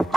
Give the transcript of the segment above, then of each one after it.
Well,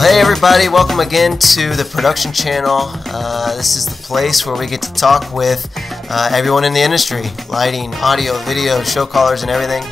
hey everybody, welcome again to the production channel. Uh, this is the place where we get to talk with uh, everyone in the industry lighting, audio, video, show callers, and everything.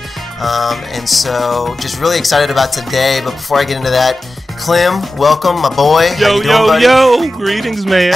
Um, and so, just really excited about today. But before I get into that, Clem, welcome, my boy. Yo, doing, yo, buddy? yo! Greetings, man.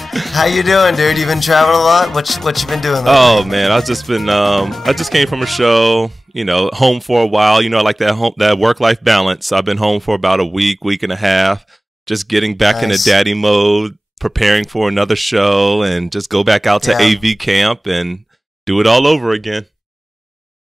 How you doing, dude? You've been traveling a lot? What you, what you been doing? oh man, I've just been. Um, I just came from a show. You know, home for a while. You know, I like that home, that work life balance. I've been home for about a week, week and a half, just getting back into Nice. daddy mode, preparing for another show, and just go back out to Yeah. AV camp and do it all over again.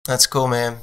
That's cool, man.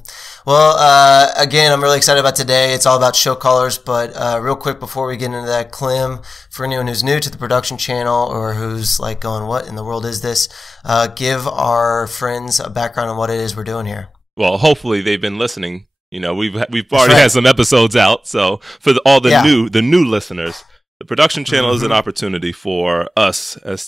Well, uh, again, I'm really excited about today. It's all about show callers, but uh, real quick before we get into that, Clem, for anyone who's new to the production channel or who's like going, "What in the world is this?" Uh, give our friends a background on what it is we're doing here. Well, hopefully they've been listening. You know, we've we've already right. had some episodes out. So for the, all the Yeah. new the new listeners, the production channel is an Mhm. opportunity for us as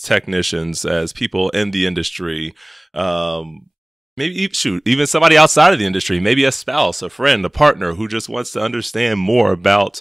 technicians, as people in the industry. Um, maybe shoot, even somebody outside of the industry, maybe a spouse, a friend, a partner who just wants to understand more about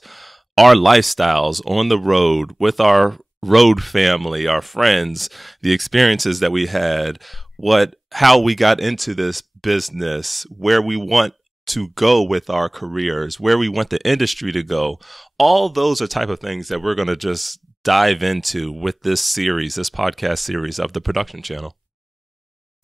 our lifestyles on the road with our road family, our friends, the experiences that we had, what how we got into this business, where we want to go with our careers, where we want the industry to go. All those are type of things that we're going to just dive into with this series, this podcast series of the production channel.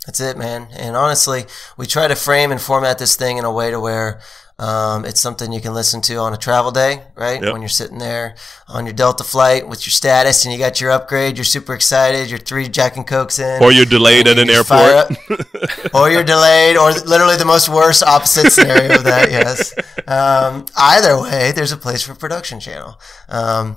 That's it, man. And honestly, we try to frame and format this thing in a way to where um, it's something you can listen to on a travel day, right? Yep. When you're sitting there on your Delta flight with your status and you got your upgrade, you're super excited, you're three Jack and Cokes in. Or you're delayed at an airport. or you're delayed, or literally the most worst opposite scenario of that. Yes. Um, either way, there's a place for production channel. Um,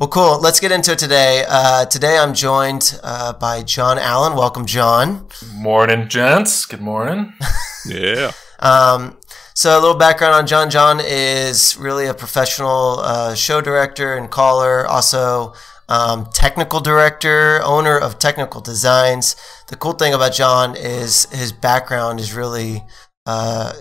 well, cool. Let's get into it today. Uh, today, I'm joined uh, by Jon Allen. Welcome, Jon. Morning, gents. Good morning. yeah. Um, so a little background on Jon. Jon is really a professional uh, show director and caller, also um, technical director, owner of Technical Designs. The cool thing about Jon is his background is really uh,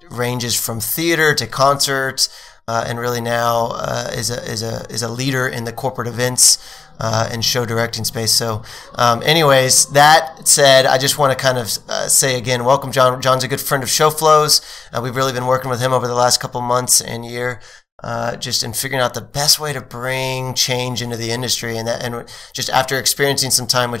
ranges from theater to concerts, uh, and really now uh, is a is a is a leader in the corporate events uh, and show directing space. So, um, anyways, that said, I just want to kind of uh, say again, welcome, Jon. Jon's a good friend of ShowFlow's. Uh, we've really been working with him over the last couple months and year. Uh, just in figuring out the best way to bring change into the industry, and that, and just after experiencing some time with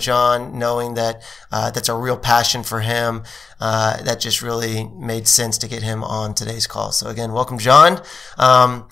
Jon, knowing that uh, that's a real passion for him, uh, that just really made sense to get him on today's call. So again, welcome, Jon. Um,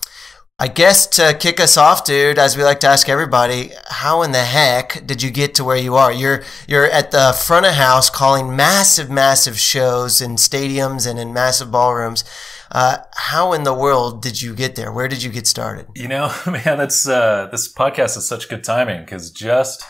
I guess to kick us off, dude, as we like to ask everybody, how in the heck did you get to where you are? You're you're at the front of house calling massive, massive shows in stadiums and in massive ballrooms. Uh, how in the world did you get there? Where did you get started? You know, man, that's uh, this podcast is such good timing because just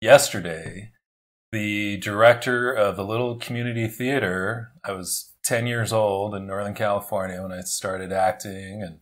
yesterday, the director of the little community theater, I was 10 years old in Northern California when I started acting, and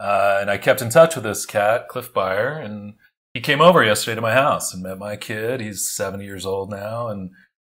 uh, and I kept in touch with this cat, Cliff Byer, and he came over yesterday to my house and met my kid. He's 70 years old now, and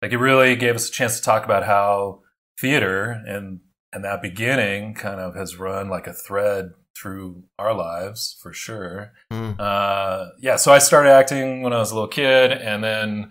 like it really gave us a chance to talk about how theater and and that beginning kind of has run like a thread through our lives for sure. Mm. Uh, yeah, so I started acting when I was a little kid, and then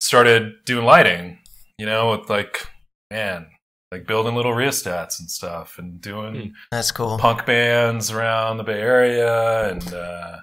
started doing lighting. You know, with like man, like building little rheostats and stuff, and doing That's cool. punk bands around the Bay Area, and uh,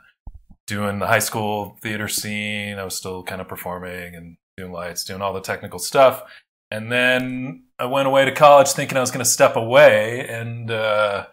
doing the high school theater scene. I was still kind of performing and doing lights, doing all the technical stuff. And then I went away to college thinking I was going to step away and, uh,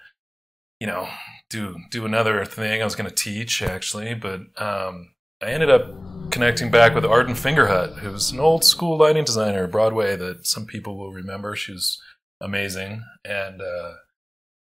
you know, do do another thing. I was going to teach actually, but um, I ended up connecting back with Arden Fingerhut, who's an old school lighting designer, Broadway, that some people will remember. She was amazing, and uh,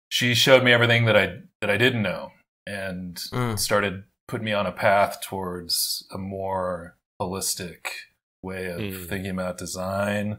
she showed me everything that I that I didn't know, and Mm. started putting me on a path towards a more holistic way of Mm. thinking about design.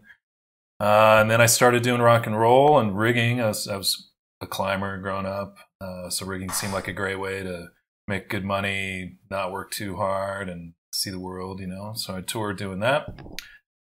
Uh, and then I started doing rock and roll and rigging. I was, I was a climber growing up, uh, so rigging seemed like a great way to make good money, not work too hard, and see the world, you know. So I toured doing that,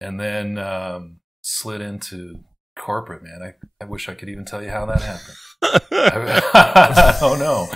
and then um, slid into corporate. Man, I, I wish I could even tell you how that happened. I don't know.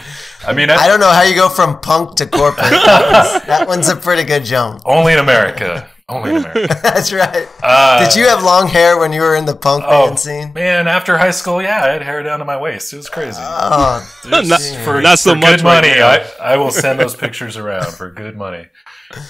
I mean, I don't know how you go from punk to corporate. that, one's, that one's a pretty good jump. only in America. Only in America. That's right. Uh, Did you have long hair when you were in the punk Oh, band scene? man, after high school, yeah, I had hair down to my waist. It was crazy. Oh, not, for, not so for much good money. now. I, I will send those pictures around for good money.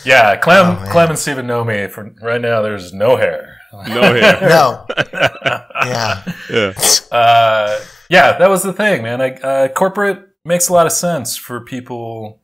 Yeah, Clem, Oh. Clem and Stephen know me. For right now, there's no hair. No hair. no. Yeah. Yeah. uh, yeah, that was the thing, man. I, uh, corporate makes a lot of sense for people,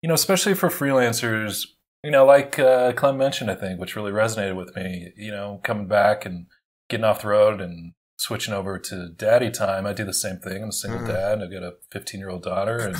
you know, especially for freelancers. You know, like uh, Clem mentioned, I think, which really resonated with me. You know, coming back and getting off the road and switching over to daddy time. I do the same thing. I'm a single Mhm. dad. I've got a 15 year old daughter, and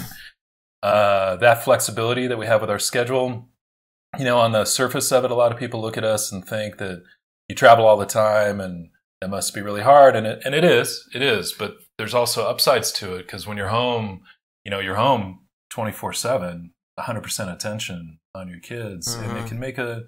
uh, that flexibility that we have with our schedule. You know, on the surface of it, a lot of people look at us and think that you travel all the time and it must be really hard. And it, and it is it is but there's also upsides to it because when you're home you know you're home 24/7 100% attention on your kids and it Mhm. can make a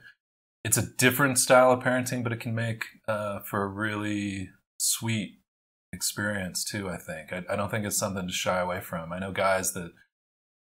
it's a different style of parenting but it can make uh, for a really sweet experience too i think. I, I don't think it's something to shy away from. I know guys that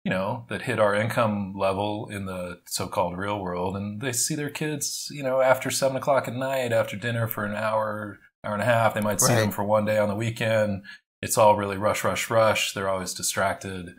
you know that hit our income level in the so-called real world and they see their kids you know after seven o'clock at night after dinner for an hour hour and a half they might see Right. them for one day on the weekend it's all really rush rush rush they're always distracted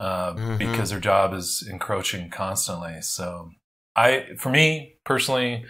uh, Mhm. because their job is encroaching constantly so i for me personally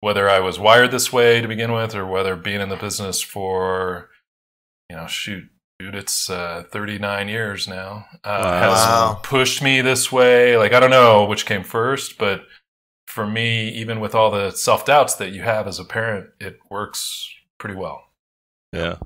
whether i was wired this way to begin with or whether being in the business for you know shoot dude it's uh, 39 years now uh, Wow. has pushed me this way like i don't know which came first but for me even with all the self-doubts that you have as a parent it works pretty well Yeah.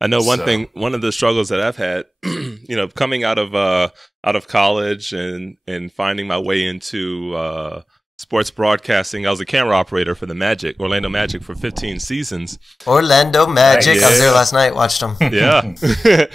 I know one So- thing one of the struggles that I've had, you know, coming out of uh out of college and and finding my way into uh sports broadcasting. I was a camera operator for the Magic, Orlando Magic for 15 seasons. Orlando Magic. I was there last night. Watched them. Yeah.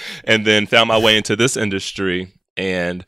and then found my way into this industry and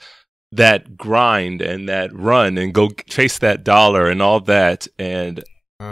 that grind and that run and go chase that dollar and all that and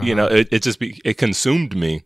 you know mm-hmm. it, it just be, it consumed me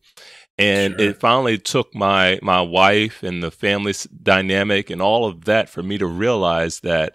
and Sure. it finally took my my wife and the family dynamic and all of that for me to realize that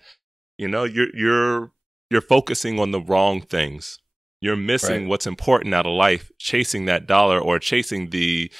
you know you're you're you're focusing on the wrong things you're missing Right. what's important out of life chasing that dollar or chasing the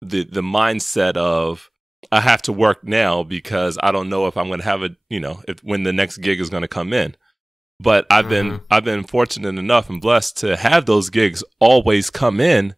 the the mindset of I have to work now because I don't know if I'm going to have a you know if when the next gig is going to come in. But I've been Mhm. I've been fortunate enough and blessed to have those gigs always come in,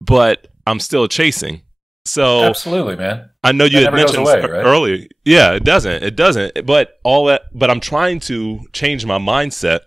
but I'm still chasing. So absolutely man I know you That had mentioned away, right? earlier. Yeah, it doesn't. It doesn't. But all that. But I'm trying to change my mindset.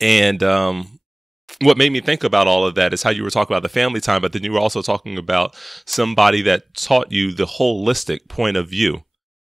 And um, what made me think about all of that is how you were talking about the family time, but then you were also talking about somebody that taught you the holistic point of view,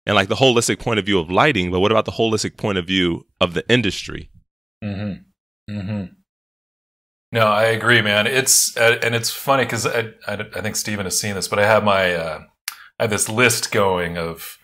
and like the holistic point of view of lighting. But what about the holistic point of view of the industry? Mm-hmm. Mm-hmm. No, I agree, man. It's uh, and it's funny because I, I I think Stephen has seen this, but I have my uh, I have this list going of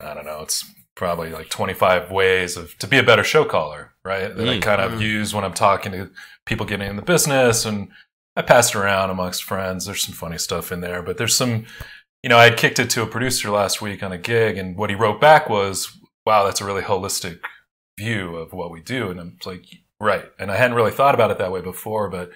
I don't know, it's probably like 25 ways of to be a better show caller, right? That I Mm. kind of Mm. use when I'm talking to people getting in the business, and I pass it around amongst friends. There's some funny stuff in there, but there's some, you know, I had kicked it to a producer last week on a gig, and what he wrote back was, "Wow, that's a really holistic view of what we do," and I'm like, right. And I hadn't really thought about it that way before, but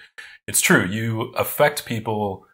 it's true. You affect people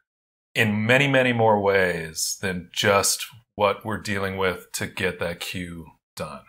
in many, many more ways than just what we're dealing with to get that cue done.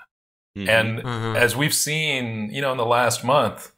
Mhm. And Mhm. as we've seen, you know, in the last month,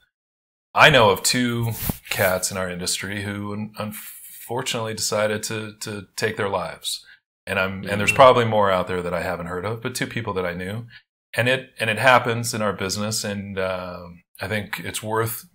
I know of two cats in our industry who unfortunately decided to to take their lives. And I'm and there's Mhm. probably more out there that I haven't heard of, but two people that I knew. And it and it happens in our business and um, I think it's worth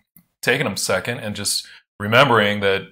taking them second and just remembering that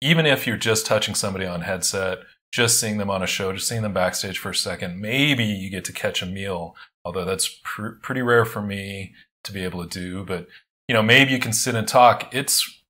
even if you're just touching somebody on headset, just seeing them on a show, just seeing them backstage for a second, maybe you get to catch a meal although that's pr- pretty rare for me to be able to do. But you know, maybe you can sit and talk. It's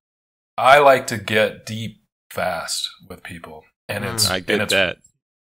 I like to get deep fast with people, and mm. it's I and get it's, that.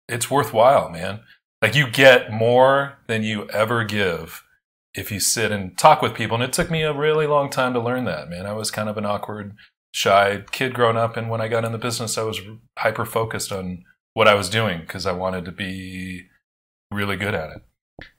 It's worthwhile, man. Like you get more than you ever give if you sit and talk with people, and it took me a really long time to learn that, man. I was kind of an awkward, shy kid growing up, and when I got in the business, I was hyper focused on what I was doing because I wanted to be really good at it.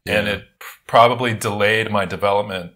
Yeah. And it probably delayed my development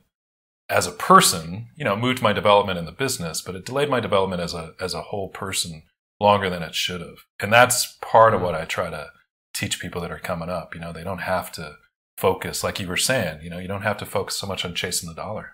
as a person, you know, moved my development in the business, but it delayed my development as a as a whole person longer than it should have. And that's part of hmm. what I try to teach people that are coming up. You know, they don't have to focus like you were saying, you know, you don't have to focus so much on chasing the dollar.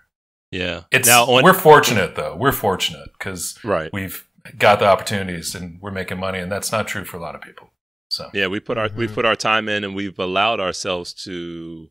Yeah. It's now, when, we're fortunate though. We're fortunate cuz right. we've got the opportunities and we're making money and that's not true for a lot of people. So Yeah, we put our mm-hmm. we put our time in and we've allowed ourselves to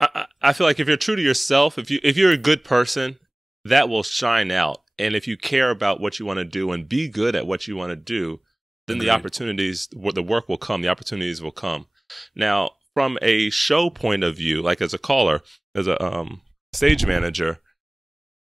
I, I feel like if you're true to yourself, if you if you're a good person, that will shine out. And if you care about what you want to do and be good at what you want to do, then Agreed. the opportunities, the work will come, the opportunities will come. Now, from a show point of view, like as a caller, as a um, stage manager,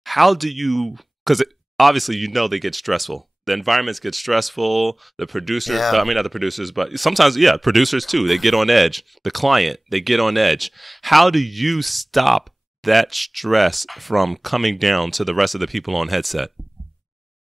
how do you? Because obviously, you know they get stressful the environments get stressful. The producers, yeah. I mean, not the producers, but sometimes, yeah, producers too. They get on edge. The client, they get on edge. How do you stop that stress from coming down to the rest of the people on headset?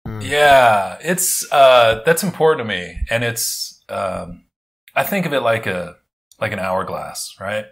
Hmm. Yeah, it's uh, that's important to me, and it's um, I think of it like a like an hourglass, right?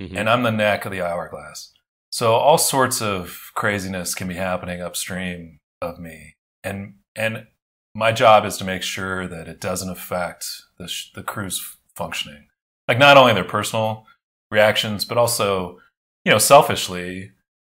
Mm-hmm. And I'm the neck of the hourglass. So all sorts of craziness can be happening upstream of me, and and my job is to make sure that it doesn't affect the, sh- the crew's functioning. Like not only their personal reactions, but also, you know, selfishly,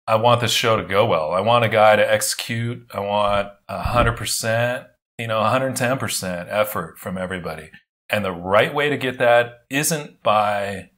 I want this show to go well. I want a guy to execute. I want hundred percent, you know, 110% effort from everybody. And the right way to get that isn't by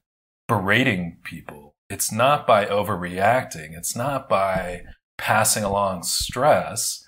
berating people. It's not by overreacting. It's not by passing along stress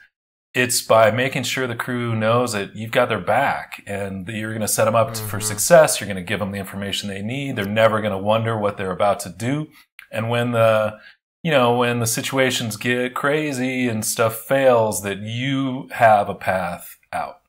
it's by making sure the crew knows that you've got their back and that you're going to set them up mm-hmm. for success. You're going to give them the information they need. They're never going to wonder what they're about to do. And when the, you know, when the situations get crazy and stuff fails, that you have a path out,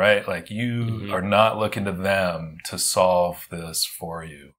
right? Like you mm-hmm. are not looking to them to solve this for you.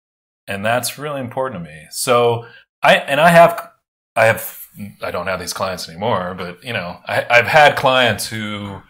And that's really important to me. So I, and I have, I have I don't have these clients anymore, but you know, I, I've had clients who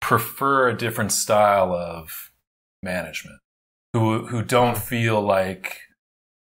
prefer a different style of management, who who don't feel like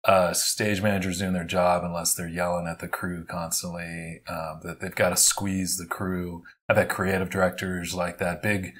uh, stage managers doing their job unless they're yelling at the crew constantly. Um, that they've got to squeeze the crew. I've had creative directors like that. Big,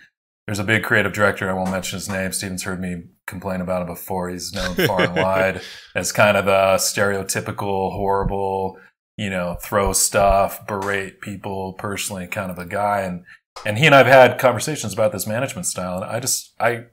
there's a big creative director. I won't mention his name. Stephen's heard me complain about him before. He's known far and wide as kind of a stereotypical, horrible you know, throw stuff, berate people personally, kind of a guy. And, and he and I've had conversations about this management style. And I just, I,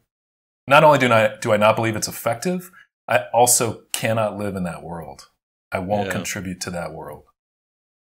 not only do I, do I not believe it's effective, I also cannot live in that world. I won't yeah. contribute to that world.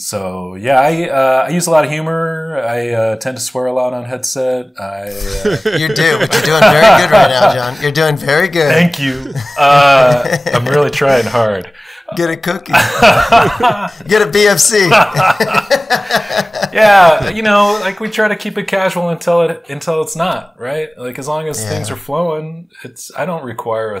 So yeah, I uh, I use a lot of humor. I uh, tend to swear a lot on headset. I uh... you do, but you're doing very good right now, Jon. You're doing very good. Thank you. Uh, I'm really trying hard. Get a cookie. Get a BFC. yeah, you know, like we try to keep it casual until it until it's not, right? Like as long as yeah. things are flowing, it's I don't require a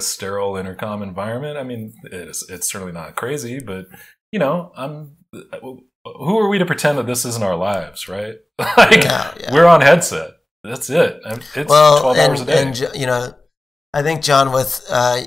sterile intercom environment. I mean, it's it's certainly not crazy, but you know, I'm who are we to pretend that this isn't our lives, right? like yeah, yeah. we're on headset. That's it. It's well, 12 and, hours a day. And you know, I think Jon with uh,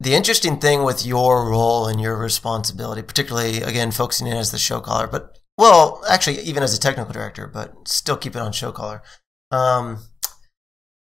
the interesting thing with your role and your responsibility, particularly again focusing in as the show caller, but well, actually even as a technical director, but still keep it on show caller. Um,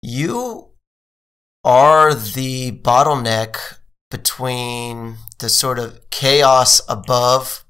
you are the bottleneck between the sort of chaos above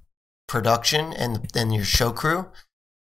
production and and your show crew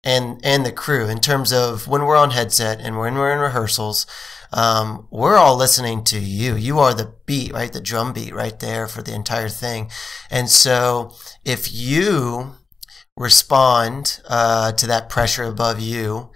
and and the crew in terms of when we're on headset and when we're in rehearsals um, we're all listening to you. You are the beat, right? The drum beat right there for the entire thing. And so if you respond uh, to that pressure above you,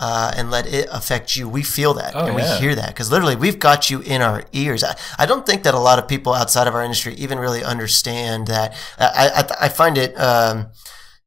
uh, and let it affect you. We feel that oh, and we yeah. hear that because literally we've got you in our ears. I, I, don't think that a lot of people outside of our industry even really understand that. I, I, I find it. Um,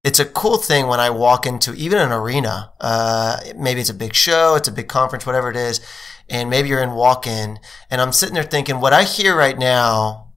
it's a cool thing when I walk into even an arena. Uh, maybe it's a big show, it's a big conference, whatever it is, and maybe you're in walk-in and i'm sitting there thinking what i hear right now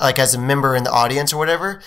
like as a member in the audience or whatever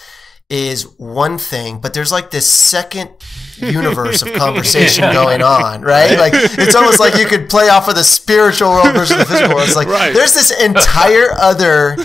is one thing, but there's like this second universe of conversation Yeah. going on, right? Like it's almost like you could play off of the spiritual world versus the physical world. It's like Right. there's this entire other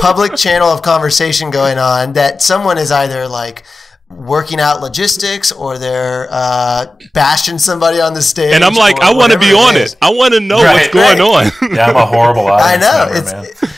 public channel of conversation going on that someone is either like working out logistics or they're uh, bashing somebody on the stage. And I'm like, I want to be on is. it. I want to know Right, what's going right. on. Yeah, I'm a horrible I know member, it's, man.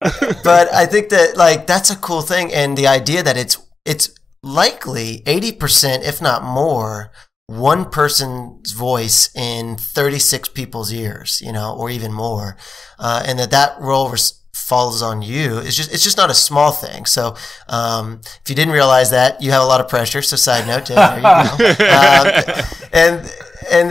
But I think that like that's a cool thing, and the idea that it's it's likely eighty percent, if not more, one person's voice in thirty six people's ears, you know, or even more, uh, and that that role falls on you. It's just it's just not a small thing. So um, if you didn't realize that, you have a lot of pressure. So side note, Tim, there you go. um, and and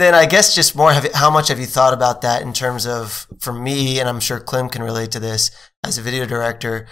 then I guess just more, have, how much have you thought about that in terms of, for me, and I'm sure Clem can relate to this as a video director,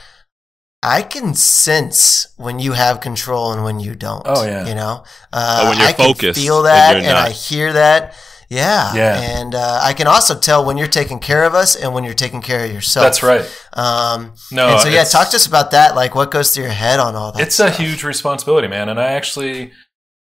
I can sense when you have control and when you don't. Oh, yeah. You know, uh, Oh, when you're I can focused feel that, you're and. I hear that. Yeah, Yeah. and uh, I can also tell when you're taking care of us and when you're taking care of yourself. That's right. Um, No, and so yeah, talk to us about that. Like, what goes through your head on all that? It's a huge responsibility, man. And I actually,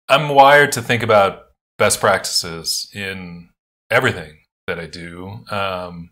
I'm wired to think about best practices in everything that I do. Um,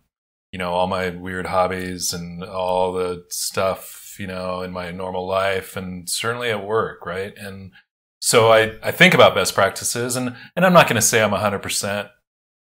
you know, all my weird hobbies and all the stuff, you know, in my normal life and certainly at work, right? And so I, I think about best practices and, and I'm not going to say I'm 100%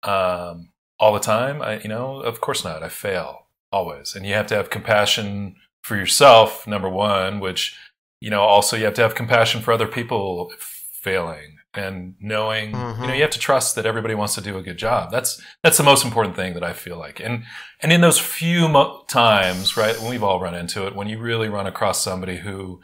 um, all the time. I, you know, of course not. I fail always. And you have to have compassion for yourself, number one, which, you know, also you have to have compassion for other people failing and knowing, you know, Mhm. you have to trust that everybody wants to do a good job. That's, that's the most important thing that I feel like. And, and in those few mo- times, right, when we've all run into it, when you really run across somebody who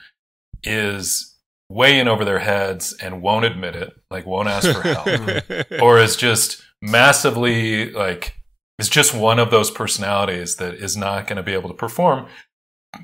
is way in over their heads and won't admit it, like won't ask for help, or is just massively like is just one of those personalities that is not going to be able to perform,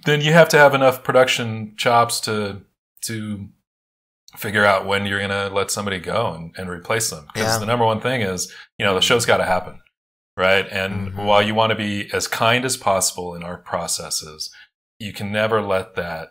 then you have to have enough production chops to to figure out when you're going to let somebody go and, and replace them. Because Yeah. the number one thing is, you know, the show's got to happen, right? And Mhm. while you want to be as kind as possible in our processes, you can never let that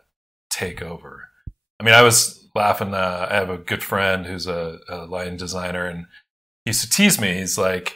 take over. I mean, I was laughing. Uh, I have a good friend who's a, a lighting designer, and he used to tease me. He's like,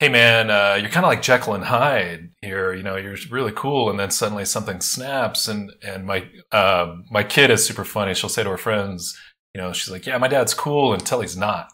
"Hey, man, uh, you're kind of like Jekyll and Hyde here. You know, you're really cool, and then suddenly something snaps." And and my uh, my kid is super funny. She'll say to her friends, "You know, she's like, yeah, my dad's cool until he's not."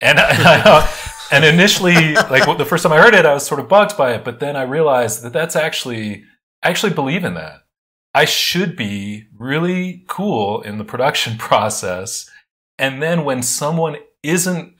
And I, and initially, like the first time I heard it, I was sort of bugged by it. But then I realized that that's actually I actually believe in that. I should be really cool in the production process. And then when someone isn't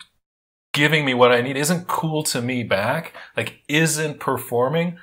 giving me what I need, isn't cool to me back, like isn't performing,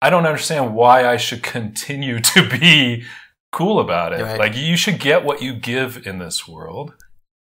I don't understand why I should continue to be cool about it. Right. Like you should get what you give in this world.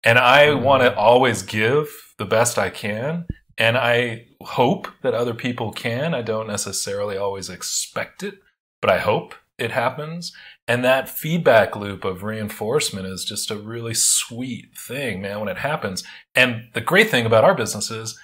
And I Mm-hmm. want to always give the best I can. And I hope that other people can. I don't necessarily always expect it, but I hope it happens. And that feedback loop of reinforcement is just a really sweet thing, man, when it happens. And the great thing about our business is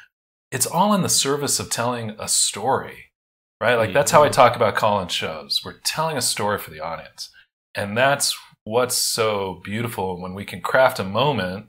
it's all in the service of telling a story, right? Like that's how I talk about calling shows. We're telling a story for the audience. And that's what's so beautiful when we can craft a moment.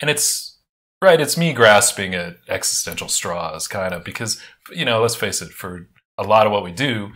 And it's right, it's me grasping at existential straws, kind of, because, you know, let's face it, for a lot of what we do,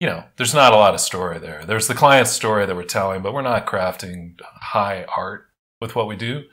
you know, there's not a lot of story there. There's the client's story that we're telling, but we're not crafting high art with what we do.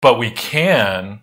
But we can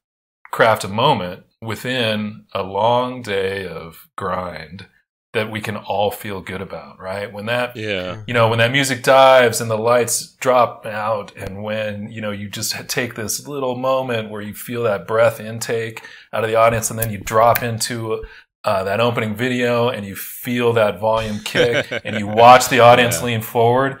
craft a moment within a long day of grind that we can all feel good about, right? When that yeah. you know, when that music dives and the lights drop out, and when, you know, you just take this little moment where you feel that breath intake out of the audience, and then you drop into uh, that opening video and you feel that volume kick, and you watch the audience Yeah. lean forward.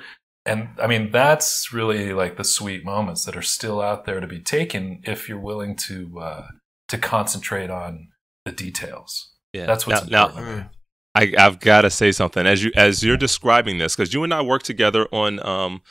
And I mean, that's really like the sweet moments that are still out there to be taken if you're willing to, uh, to concentrate on the details. Yeah. That's what's now, now important. me. I, I've got to say something as you as you're describing this because you and I worked together on um,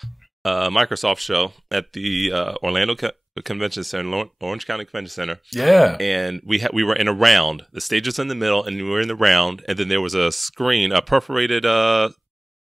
a Microsoft show at the uh, Orlando Co- Convention Center, Orange County Convention Center, Yeah. and we had we were in a round. The stage was in the middle, and we were in the round, and then there was a screen, a perforated uh,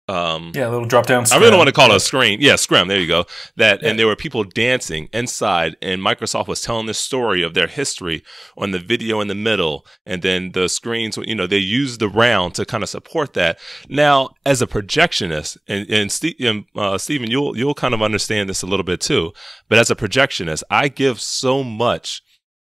um Yeah, a little drop down. I really don't want to call it a screen. Yeah, scrim. There you go. That and there were people dancing inside, and Microsoft was telling this story of their history on the video in the middle, and then the screens. You know, they used the round to kind of support that. Now, as a projectionist, and and, Steve, and uh, Stephen, you'll you'll kind of understand this a little bit too. But as a projectionist, I give so much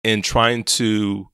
in trying to.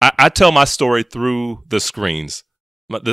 I, I tell my story through the screens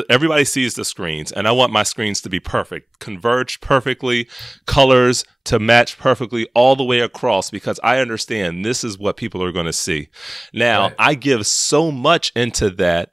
everybody sees the screens and i want my screens to be perfect converge perfectly colors to match perfectly all the way across because i understand this is what people are going to see. Now right. i give so much into that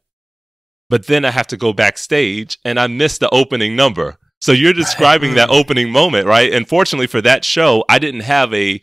but then i have to go backstage and i miss the opening number. So you're describing that opening moment right? And fortunately for that show i didn't have a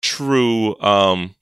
true um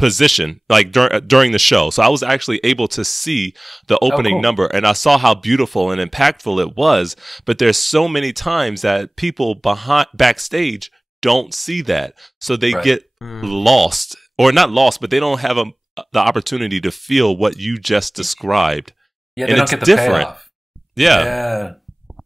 position like dur- during the show so i was actually able to see the oh, opening oh, cool. number and i saw how beautiful and impactful it was but there's so many times that people behind backstage don't see that so they right. get mm. lost or not lost but they don't have a, the opportunity to feel what you just described yeah they and don't get the different payoff. Yeah. yeah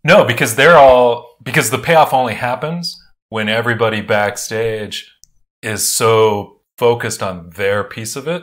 no because they're all because the payoff only happens when everybody backstage is so focused on their piece of it.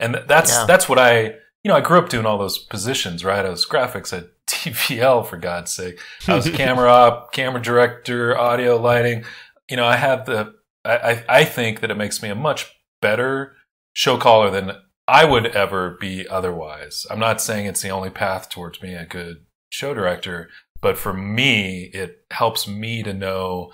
And that's yeah. that's what I you know, I grew up doing all those positions, right? I was graphics at TVL for God's sake. I was camera op, camera director, audio lighting. You know, I have the I, I think that it makes me a much better show caller than I would ever be otherwise. I'm not saying it's the only path towards being a good show director, but for me, it helps me to know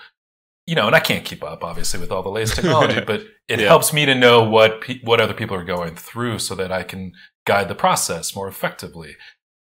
you know, and I can't keep up obviously with all the latest technology, but it yeah. helps me to know what pe- what other people are going through so that I can guide the process more effectively.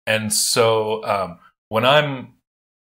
And so um, when I'm,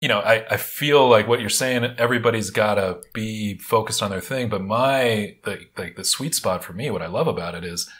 you know, I, I feel like what you're saying, everybody's got to be focused on their thing. But my the, like the sweet spot for me, what I love about it is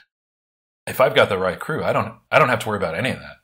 if I've got the right crew, I don't I don't have to worry about any of that.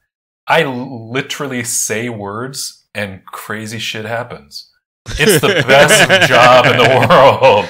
I literally say words and crazy shit happens. It's the best job in the world.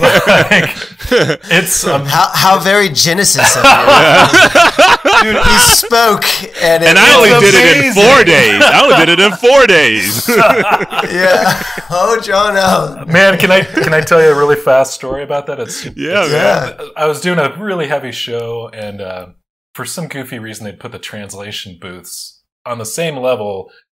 like, it's um, how, how very Genesis of you. Dude, he spoke, and, and I only amazing. did it in four days. I only did it in four days. yeah. Oh, Jon out. Man, can I can I tell you a really fast story about that? It's yeah, it's, yeah. I was doing a really heavy show, and uh, for some goofy reason, they put the translation booths on the same level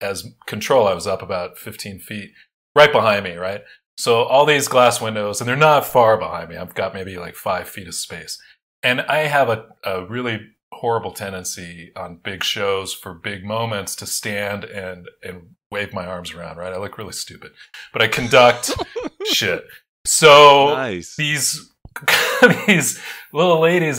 as control. I was up about 15 feet right behind me, right? So all these glass windows, and they're not far behind me. I've got maybe like five feet of space. And I have a, a really horrible tendency on big shows for big moments to stand and, and wave my arms around, right? I look really stupid, but I conduct shit. So nice. these, these little ladies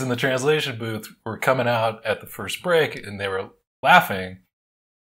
in the translation booth were coming out at the first break and they were laughing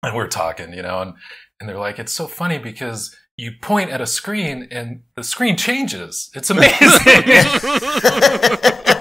and we're talking, you know, and, and they're like, it's so funny because you point at a screen and the screen changes. It's amazing.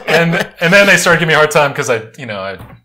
and and then they start giving me a hard time because I you know I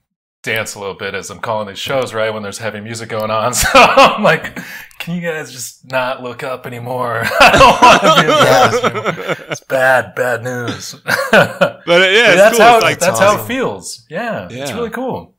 dance a little bit as I'm calling these shows right when there's heavy music going on. So I'm like, can you guys just not look up anymore? I don't want to be yeah. It's bad, bad news. but yeah, that's cool. how like, that's awesome. how it feels. Yeah, yeah, it's really cool.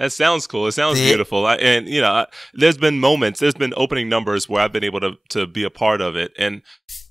That sounds cool. It sounds beautiful. I, and you know, I, there's been moments, there's been opening numbers where I've been able to to be a part of it, and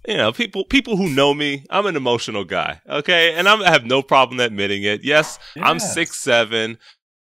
you know, people people who know me, I'm an emotional guy. Okay, and I'm, i have no problem admitting it. Yes, yes. I'm six seven.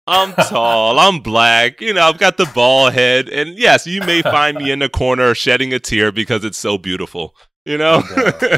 I'm tall. I'm black. You know, I've got the bald head, and yes, you may find me in the corner shedding a tear because it's so beautiful. You know,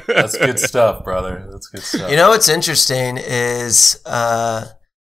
that's good stuff, brother. That's good stuff. You know what's interesting is. uh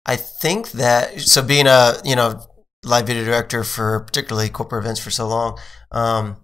I think that so being a you know live video director for particularly corporate events for so long, um,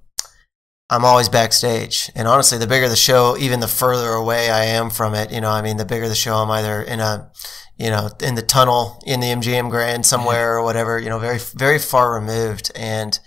I'm always backstage. And honestly, the bigger the show, even the further away I am from it, you know, I mean, the bigger the show, I'm either in a, you know, in the tunnel in the MGM Grand somewhere or whatever, you know, very, very far removed. And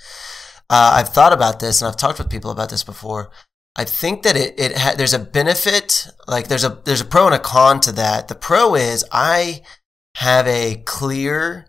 uh, I've thought about this and I've talked with people about this before. I think that it, it ha- there's a benefit, like there's a, there's a pro and a con to that. The pro is I, have a clear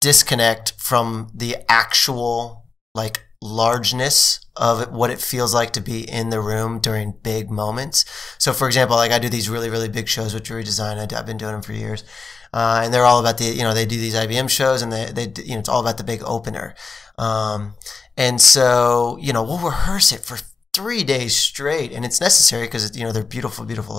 disconnect from the actual like largeness of what it feels like to be in the room during big moments. So, for example, like I do these really, really big shows with Jewelry Design. I, have been doing them for years. Uh, and they're all about the, you know, they do these IBM shows and they, they, you know, it's all about the big opener. Um, and so, you know, we'll rehearse it for three days straight and it's necessary because, you know, they're beautiful, beautiful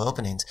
openings.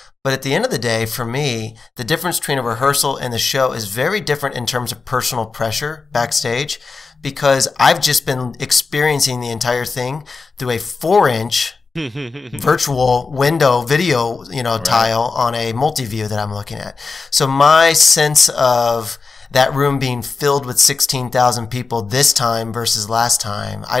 But at the end of the day, for me, the difference between a rehearsal and the show is very different in terms of personal pressure backstage because I've just been experiencing the entire thing through a four inch virtual window video, you know, right. tile on a multi-view that I'm looking at. So my sense of that room being filled with 16,000 people this time versus last time, I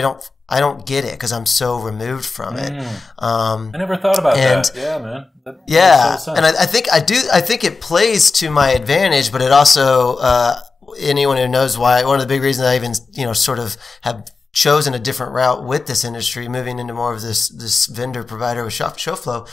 don't I don't get it because I'm so removed from it. Mm. Um, I never thought about and, that. Yeah, man. Yeah, and I, I, think I do. I think it plays to my advantage, but it also uh, anyone who knows why one of the big reasons I even you know sort of have chosen a different route with this industry, moving into more of this this vendor provider with shop show, ShowFlow,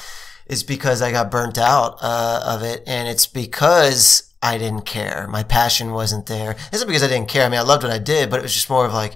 is because I got burnt out uh, of it, and it's because I didn't care. My passion wasn't there. It's not because I didn't care. I mean, I loved what I did, but it was just more of like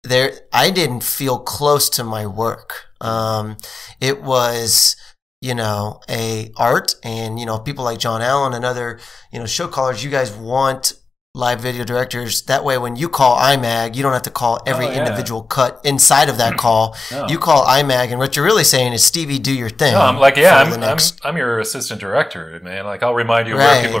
there. I didn't feel close to my work. Um, it was you know a art and you know people like jon allen and other you know show callers you guys want live video directors. That way, when you call IMAG, you don't have to call every oh, yeah. individual cut inside of that call. No. You call IMAG, and what you're really saying is, Stevie, do your thing. No, I'm like, yeah, I'm. I'm, I'm, your assistant director, man. Like, I'll remind you right. where people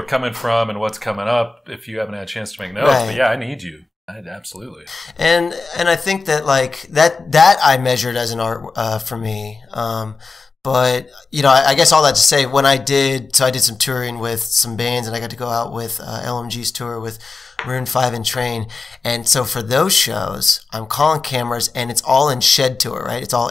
are coming from and what's coming up if you haven't had a chance to make notes. Right. But yeah, I need you. absolutely. And and I think that like that that I measured as an art uh, for me. Um, but you know, I, I, guess all that to say, when I did, so I did some touring with some bands, and I got to go out with uh, LMG's tour with Maroon Five and Train. And so for those shows, I'm calling cameras, and it's all in shed tour, right? It's all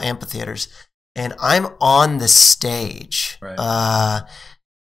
amphitheaters, and I'm on the stage. Right. Uh,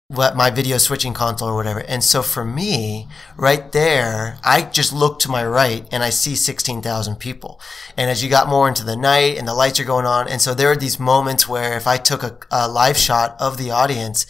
what my video switching console or whatever. And so for me, right there, I just look to my right and I see 16,000 people. And as you got more into the night and the lights are going on, and so there are these moments where if I took a, a live shot of the audience,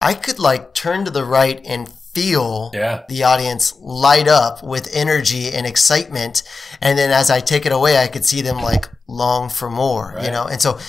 I could like turn to the right and feel yeah. the audience light up with energy and excitement. And then as I take it away, I could see them like long for more, right. you know? And so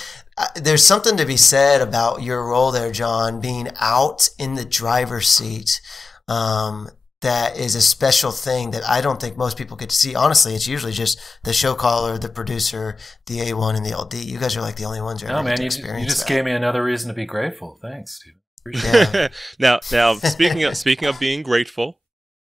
there's something to be said about your role there, Jon, being out in the driver's seat. Um, that is a special thing that I don't think most people get to see. Honestly, it's usually just the show caller, the producer, the A1, and the LD. You guys are like the only ones who no, man, you, you just that. gave me another reason to be grateful. Thanks, dude. Yeah. now, now speaking of speaking of being grateful,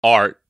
art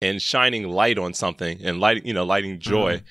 and shining light on something and lighting, you know, lighting joy. Mm-hmm.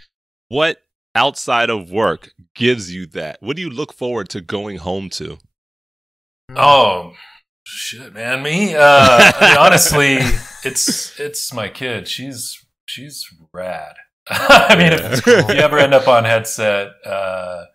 What outside of work gives you that? What do you look forward to going home to? Oh, shit, man. Me, uh, I mean, honestly, it's it's my kid. She's she's rad. I mean, if, cool. if, you ever end up on headset, uh,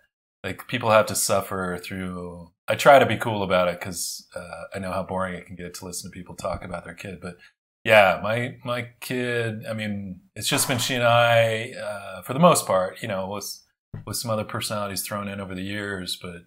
like people have to suffer through. I try to be cool about it because uh, I know how boring it can get to listen to people talk about their kid, but yeah, my my kid. I mean, it's just been she and I uh, for the most part. You know, with with some other personalities thrown in over the years, but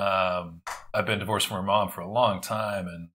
um, I've been divorced from her mom for a long time, and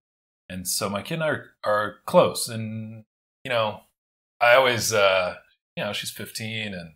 and so my kid and I are, are close. And you know, I always, uh, you know, she's 15, and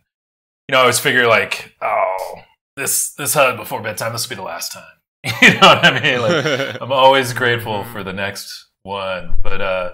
you know, I always figure like, oh, this this hug before bedtime, this will be the last time. you know what I mean? Like, I'm always grateful for the next one, but uh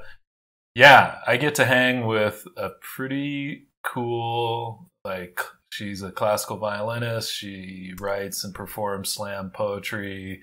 yeah, I get to hang with a pretty cool, like, she's a classical violinist. She writes and performs slam poetry.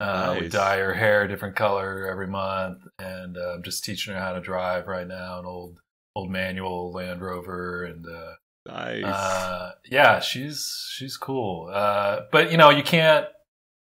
Uh, nice. We dye her hair a different color every month, and uh, I'm just teaching her how to drive right now, an old old manual Land Rover, and uh, nice. Uh, yeah, she's she's cool. Uh, but you know, you can't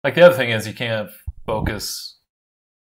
like the other thing is you can't focus.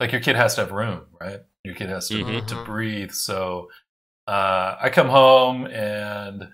Like your kid has to have room, right? Your kid has to mm-hmm. to breathe. So uh, I come home and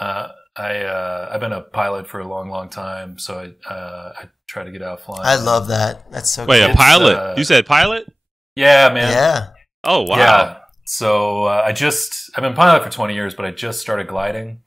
uh, I uh, I've been a pilot for a long, long time. So I uh, I try to get out flying. I love that. That's so. Wait, a pilot? Uh, you said pilot? Yeah, man. Yeah. Oh wow. Yeah. So uh, I just I've been pilot for 20 years, but I just started gliding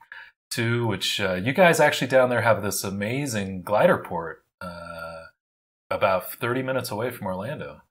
too, which you guys actually down there have this amazing glider port about 30 minutes away from Orlando.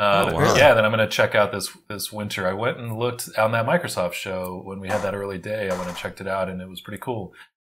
Uh, oh, wow. Yeah, then I'm going to check out this this winter. I went and looked on that Microsoft show when we had that early day. I went and checked it out, and it was pretty cool.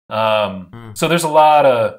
Um, Mm. So there's a lot of,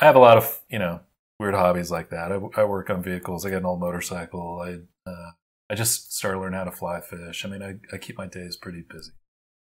I have a lot of, you know, weird hobbies like that. I, I work on vehicles. I got an old motorcycle. I, uh, I just started learning how to fly fish. I mean, I, I keep my days pretty busy.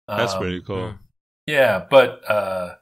That's Um, pretty cool. mm. yeah, but uh,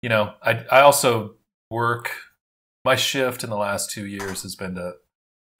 you know, I I also work. My shift in the last two years has been to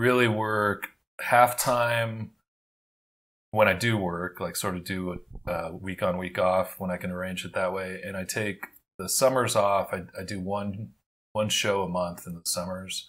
really work half time when I do work, like sort of do a uh, week on week off when I can arrange it that way, and I take the summers off. I, I do one one show a month in the summers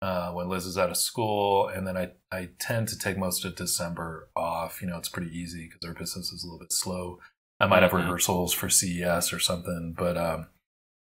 uh, when Liz is out of school, and then I I tend to take most of December off. You know, it's pretty easy because our business is a little bit slow. I might have Mhm. rehearsals for CES or something, but um,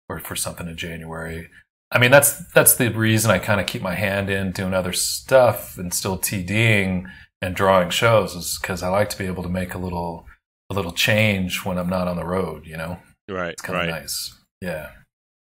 or for something in January. I mean, that's that's the reason I kind of keep my hand in doing other stuff and still TDing and drawing shows is because I like to be able to make a little a little change when I'm not on the road. You know, Right, it's kind of right. nice. Yeah.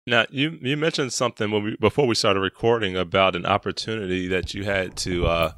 Now you you mentioned something when we before we started recording about an opportunity that you had to uh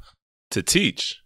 to teach.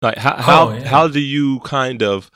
Like how how Oh, yeah. how do you kind of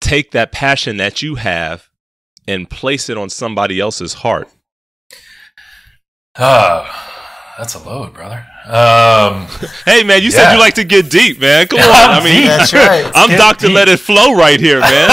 take that passion that you have and place it on somebody else's heart? Ah, that's a load, brother. Um, Hey man, you said you like to get deep, man. Come on. I'm I mean. That's right. I'm Get Doctor deep. Let It Flow right here, man.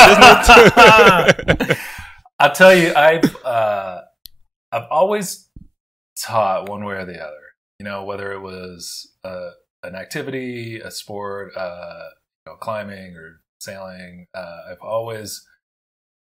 There's no I'll tell you, I've uh, I've always taught one way or the other. You know, whether it was uh, an activity, a sport, uh, you know, climbing or sailing. Uh, I've always,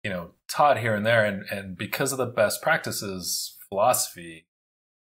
you know, taught here and there, and and because of the best practices philosophy,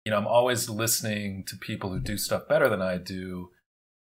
you know, I'm always listening to people who do stuff better than I do,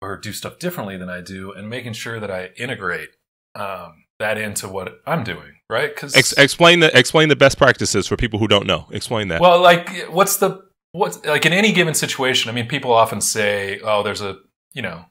or do stuff differently than I do, and making sure that I integrate um, that into what I'm doing, right? Because Ex- explain the explain the best practices for people who don't know. Explain that. well, like, what's the what's like in any given situation? I mean, people often say, "Oh, there's a," you know,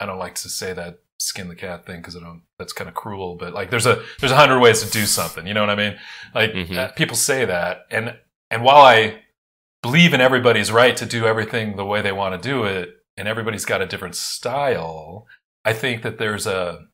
I don't like to say that skin the cat thing because I don't. That's kind of cruel, but like, there's a there's a hundred ways to do something. You know what I mean? Like, Mhm. uh, people say that, and and while I believe in everybody's right to do everything the way they want to do it, and everybody's got a different style, I think that there's a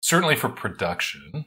certainly for production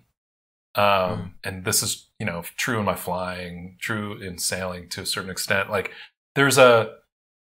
um, and this is you know true in my flying true in sailing to a certain extent like there's a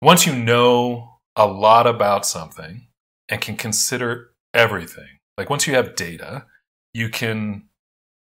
once you know a lot about something and can consider everything like once you have data you can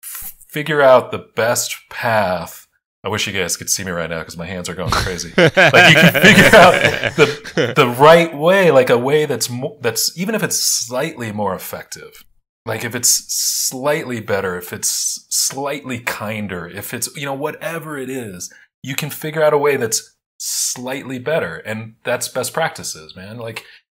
figure out the best path i wish you guys could see me right now because my hands are going crazy like you can figure out the the right way, like a way that's mo- that's even if it's slightly more effective, like if it's slightly better, if it's slightly kinder, if it's you know whatever it is, you can figure out a way that's slightly better, and that's best practices, man. Like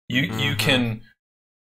you you Mhm. can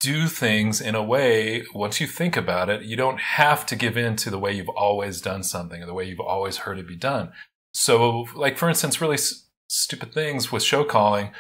do things in a way once you think about it you don't have to give in to the way you've always done something or the way you've always heard it be done. So like for instance really stupid things with show calling.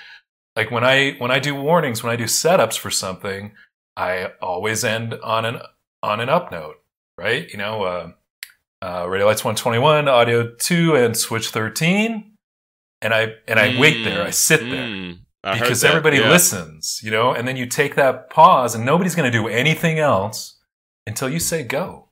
Like when i when i do warnings when i do setups for something i always end on an on an up note right? You know uh, uh, radio lights 121 audio 2 and switch 13 and i and i wait there. I sit there. Mm, I because everybody yeah. listens, you know, and then you take that pause and nobody's going to do anything else until you say go.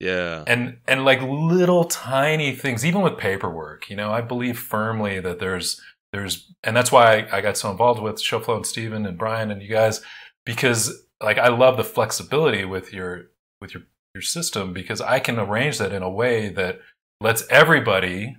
Yeah. And and like little tiny things even with paperwork, you know, I believe firmly that there's there's and that's why I, I got so involved with ShowFlow and Stephen and Brian and you guys because like I love the flexibility with your with your your system because I can arrange that in a way that lets everybody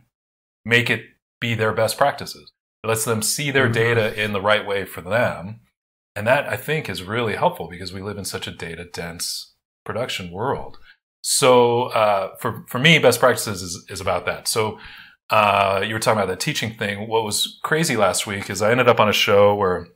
make it be their best practices. It lets them see their Mhm. data in the right way for them. And that I think is really helpful because we live in such a data dense production world. So uh, for for me, best practices is, is about that. So uh, you were talking about the teaching thing. What was crazy last week is I ended up on a show where,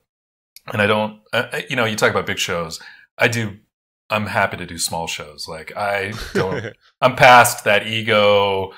and I don't, uh, you know, you talk about big shows. I do. I'm happy to do small shows. Like I don't. I'm past that ego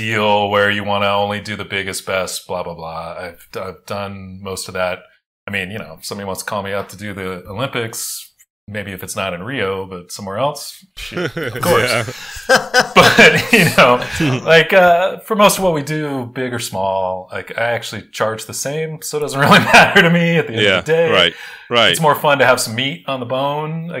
deal where you want to only do the biggest, best, blah blah blah. I've I've done most of that. I mean, you know, if somebody wants to call me up to do the Olympics, maybe if it's not in Rio, but somewhere else, shit, of course. Yeah. But you know, like uh, for most of what we do, big or small, like I actually charge the same, so it doesn't really matter to me at the end yeah. of the day. Right. Right. It's more fun to have some meat on the bone. I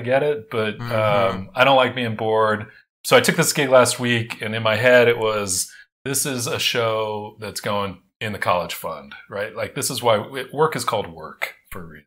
get it, but Mhm. um, I don't like being bored. so I took this gig last week, and in my head it was this is a show that's going in the college fund, right? Like this is why work is called work for a reason.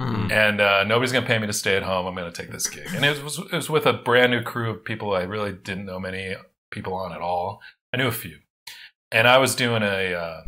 Mm. And uh, nobody's going to pay me to stay at home. I'm going to take this gig. And it was, it was with a brand new crew of people I really didn't know many people on at all. I knew a few. And I was doing a, uh,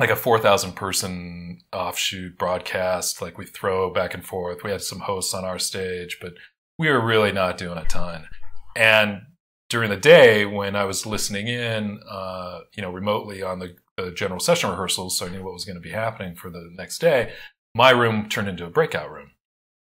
like a 4,000 person offshoot broadcast. Like we throw back and forth. We had some hosts on our stage, but we were really not doing a ton. And during the day when I was listening in, uh, you know, remotely on the, general session rehearsals, so I knew what was going to be happening for the next day, my room turned into a breakout room,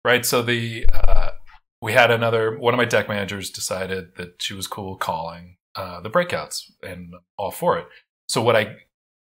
right? So the uh, we had another one of my deck managers decided that she was cool calling uh, the breakouts and all for it. So what I,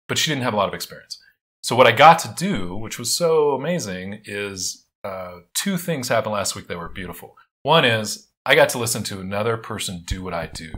but she didn't have a lot of experience. So what I got to do, which was so amazing, is uh, two things happened last week that were beautiful. One is I got to listen to another person do what I do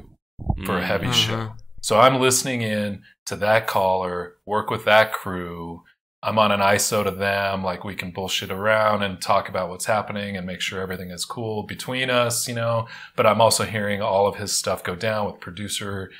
for a heavy mm-hmm. show. So I'm listening in to that caller, work with that crew, I'm on an ISO to them. Like we can bullshit around and talk about what's happening and make sure everything is cool between us, you know. But I'm also hearing all of his stuff go down with producer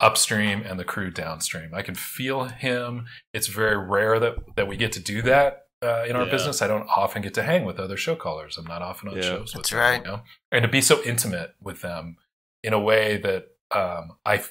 upstream and the crew downstream. I can feel him. It's very rare that that we get to do that uh, in our yeah. business. I don't often get to hang with other show callers. I'm not often on yeah, shows. That's them, right. You know? And to be so intimate with them in a way that um, I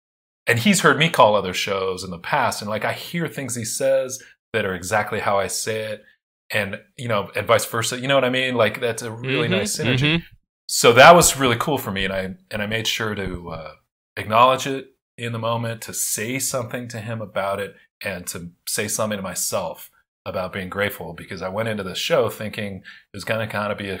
and he's heard me call other shows in the past, and like I hear things he says that are exactly how I say it, and you know, and vice versa. You know what I mean? Like that's a really mm-hmm, nice synergy. Mm-hmm. So that was really cool for me, and I and I made sure to uh, acknowledge it in the moment, to say something to him about it, and to say something to myself about being grateful because I went into the show thinking it was going to kind of be a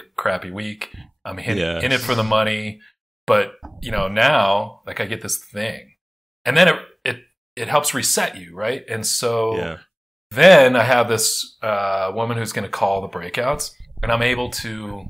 crappy week. I'm in, yes. in it for the money, but you know now like I get this thing, and then it it it helps reset you, right? And so yeah. Then I have this uh, woman who's going to call the breakouts, and I'm able to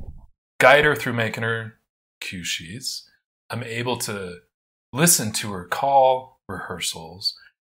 guide her through making her cue sheets. I'm able to listen to her call rehearsals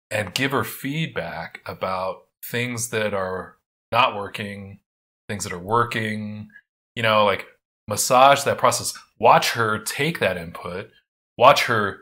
and give her feedback about things that are not working, things that are working, you know, like massage that process. Watch her take that input, watch her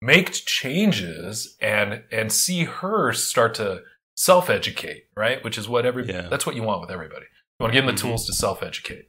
make changes and and see her start to self educate, right? Which is what every yeah. that's what you want with everybody. You want to give them the mm-hmm. tools to self educate.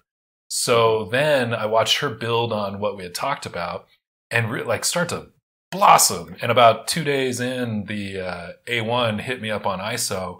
So then I watched her build on what we had talked about and re- like start to blossom. And about two days in, the uh, A1 hit me up on ISO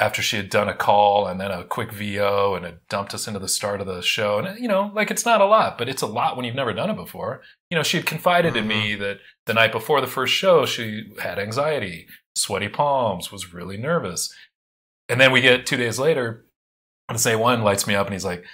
after she had done a call and then a quick VO and it dumped us into the start of the show. And, you know, like it's not a lot, but it's a lot when you've never done it before. You know, she had confided mm-hmm. in me mm-hmm. that the night before the first show, she had anxiety sweaty palms, was really nervous. And then we get two days later, and say one lights me up and he's like,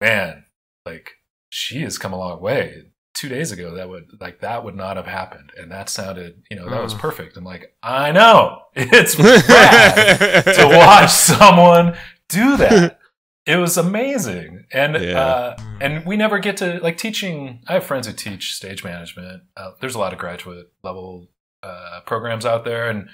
man, like she has come a long way. Two days ago, that would like that would not have happened, and that sounded, you know, that was perfect. I'm like, I know it's rad to watch someone do that. It was amazing, and yeah. uh, and we never get to like teaching. I have friends who teach stage management. Uh, there's a lot of graduate level uh, programs out there, and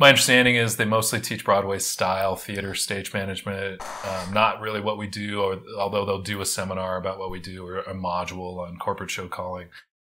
my understanding is they mostly teach Broadway style theater stage management. Um, not really what we do, or, although they'll do a seminar about what we do or a module on corporate show calling.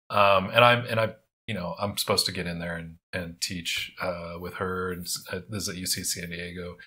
Um, and I'm and I you know I'm supposed to get in there and and teach uh, with her. And uh, this is at UC San Diego.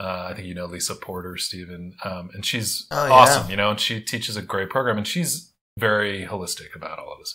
Uh, I think you know Lisa Porter, Stephen, um, and she's oh, yeah. awesome. You know, and she teaches a great program, and she's very holistic about all of this.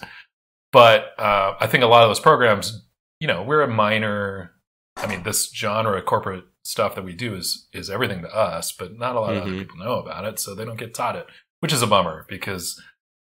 But uh, I think a lot of those programs you know, we're a minor. I mean, this genre of corporate stuff that we do is is everything to us, but not a lot mm-hmm. of other mm-hmm. people know about it, so they don't get taught it, which is a bummer because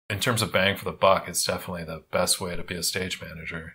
in terms of bang for the buck, it's definitely the best way to be a stage manager.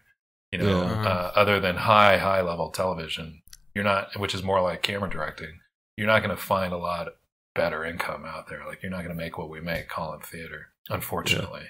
You know, yeah. uh, other than high high level television, you're not, which is more like camera directing. You're not going to find a lot better income out there. Like you're not going to make what we make calling theater, unfortunately. Yeah.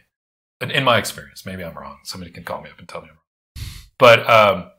But in my experience, maybe I'm wrong. Somebody can call me up and tell me I'm wrong. But um,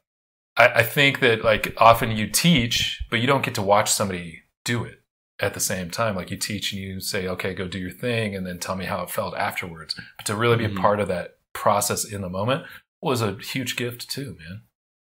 I, I think that like often you teach, but you don't get to watch somebody do it at the same time. Like you teach and you say, okay, go do your thing, and then tell me how it felt afterwards. But to really be mm-hmm. a part of that process in the moment was a huge gift too, man.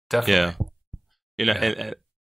Definitely. Yeah. You know, yeah. And, and,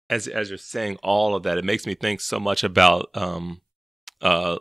as as you're saying all of that, it makes me think so much about um uh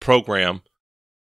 program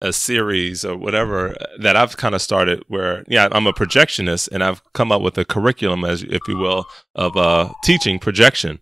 a series or whatever that I've kind of started where yeah I'm a projectionist and I've come up with a curriculum as if you will of uh teaching projection.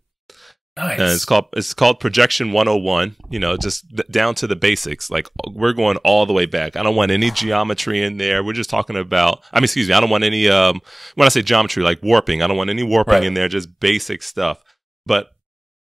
Nice. and it's called it's called projection 101 you know just down to the basics. Like we're going all the way back. I don't want any geometry in there. We're just talking about i mean excuse me i don't want any um when i say geometry like warping i don't want any warping Right. in there just basic stuff. But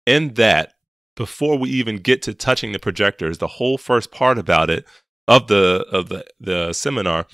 in that before we even get to touching the projectors the whole first part about it of the of the the seminar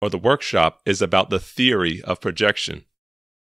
or the workshop is about the theory of projection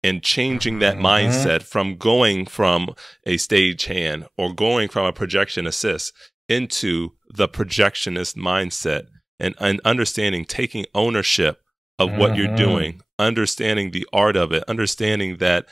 and changing that Mhm. mindset from going from a stage hand or going from a projection assist into the projectionist mindset and, and understanding taking ownership of what you're Mhm. doing understanding the art of it understanding that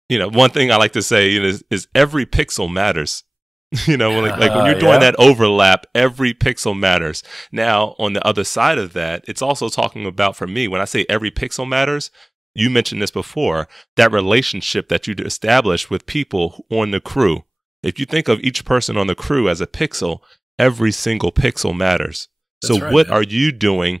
you know one thing i like to say is, is every pixel matters you know like, like when Uh, you're doing yeah. that overlap every pixel matters now on the other side of that it's also talking about for me when i say every pixel matters you mentioned this before that relationship that you establish with people on the crew if you think of each person on the crew as a pixel every single pixel matters so right, what man. are you doing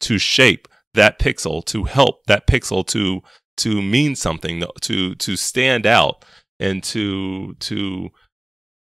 to shape that pixel to help that pixel to to mean something to to stand out and to to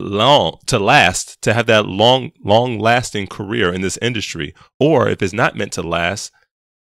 long to last to have that long long lasting career in this industry or if it's not meant to last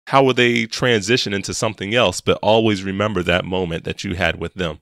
how will they transition into something else but always remember that moment that you had with them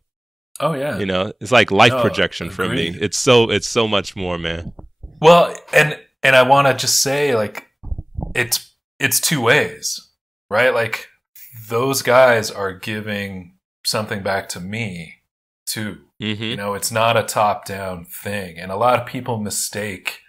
oh yeah. you know it's like life No, projection for me it's so it's so much more man Well, and and I want to just say like it's it's two ways, right? Like those guys are giving something back to me too. Mm-hmm. You know, it's not a top down thing, and a lot of people mistake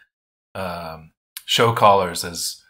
um, show callers as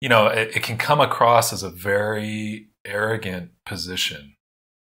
you know it, it can come across as a very arrogant position,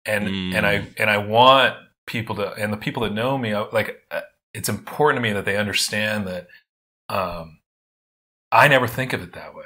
and Mm. and I and I want people to and the people that know me I- like uh, it's important to me that they understand that um, I never think of it that way.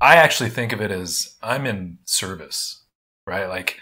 I actually think of it as I'm in service, right? Like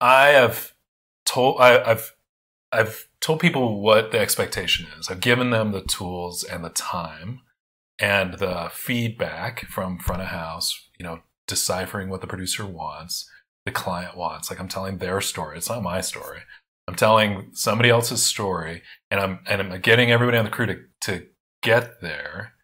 I have told I, I've I've told people what the expectation is. I've given them the tools and the time and the feedback from front of house, you know, deciphering what the producer wants, the client wants. Like I'm telling their story. It's not my story. I'm telling somebody else's story and I'm and I'm getting everybody on the crew to to get there.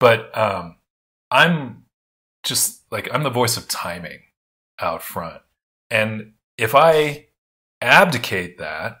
But um I'm just like I'm the voice of timing out front. And if I abdicate that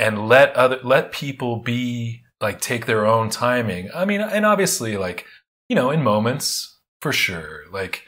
and let other let people be like take their own timing. I mean, and obviously like, you know, in moments for sure. Like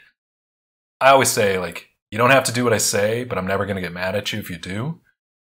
I always say like you don't have to do what I say, but I'm never going to get mad at you if you do.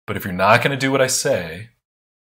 But if you're not going to do what I say,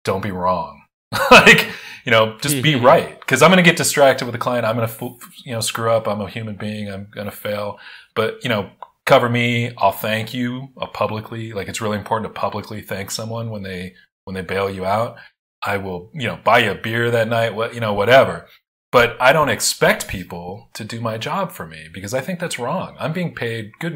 don't be wrong. like, you know, just be right. Cause I'm going to get distracted with the client. I'm going to, you know, screw up. I'm a human being. I'm going to fail. But, you know, cover me. I'll thank you uh, publicly. Like it's really important to publicly thank someone when they, when they bail you out. I will, you know, buy you a beer that night, what, you know, whatever. But I don't expect people to do my job for me because I think that's wrong. I'm being paid good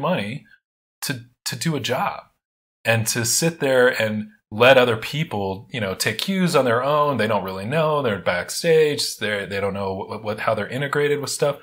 money to, to do a job and to sit there and let other people, you know, take cues on their own. They don't really know. They're backstage. They they don't know what, what how they're integrated with stuff.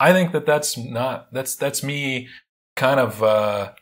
I think that that's not that's that's me kind of uh,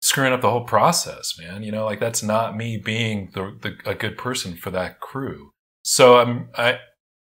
screwing up the whole process, man. You know, like that's not me being the, the a good person for that crew. So I'm I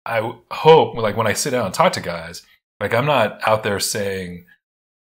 I hope like when I sit down and talk to guys, like I'm not out there saying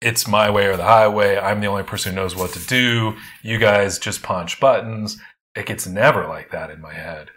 it's my way or the highway. I'm the only person who knows what to do. You guys just punch buttons. It gets never like that in my head.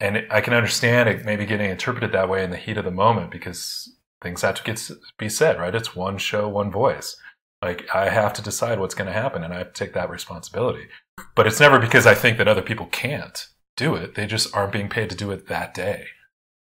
And it, I can understand it maybe getting interpreted that way in the heat of the moment because things have to get be said, right? It's one show, one voice. Like I have to decide what's going to happen and I have to take that responsibility. But it's never because I think that other people can't do it. They just aren't being paid to do it that day.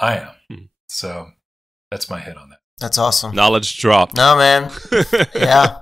I am. Hmm. So that's my hit on that. That's awesome. knowledge drop No, man. yeah.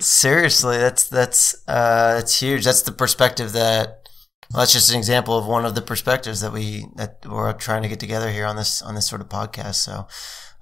Seriously, that's that's uh that's huge. That's the perspective that well, that's just an example of one of the perspectives that we that we're trying to get together here on this on this sort of podcast. So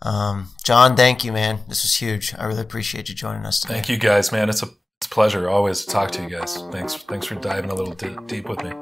um Jon, thank you, man. This was huge. I really appreciate you joining us today. Thank you guys, man. It's a it's a pleasure always to talk to you guys. Thanks thanks for diving a little di- deep with me.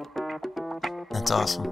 That's awesome.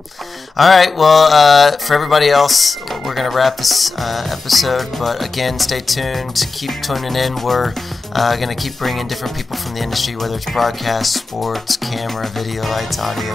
All right. Well, uh, for everybody else, we're going to wrap this uh, episode. But again, stay tuned. Keep tuning in. We're uh, going to keep bringing different people from the industry, whether it's broadcast, sports, camera, video, lights, audio.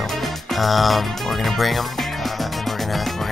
Um, we're going to bring them, uh, and we're going to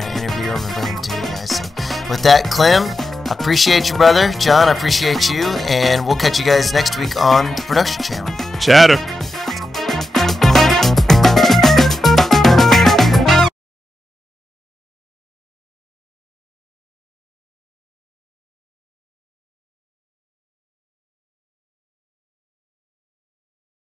with that, Clem, I appreciate you, brother. Jon, I appreciate you, and we'll catch you guys next week on the production channel. Chatter.